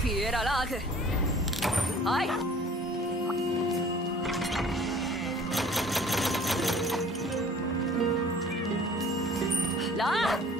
フィエララーグ。はい。ラー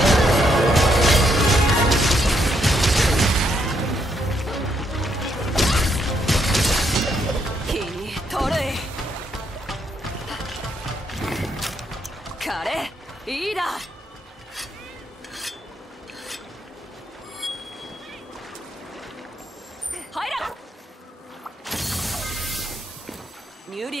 に有利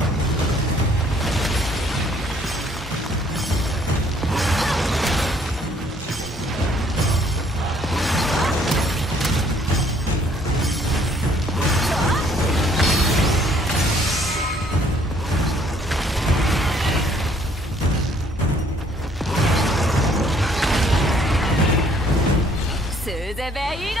スーゼベイラ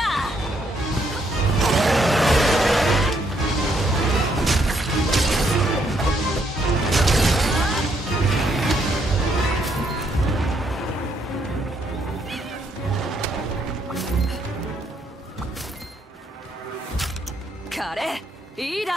カレーいいだ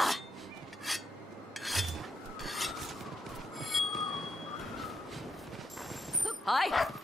はい。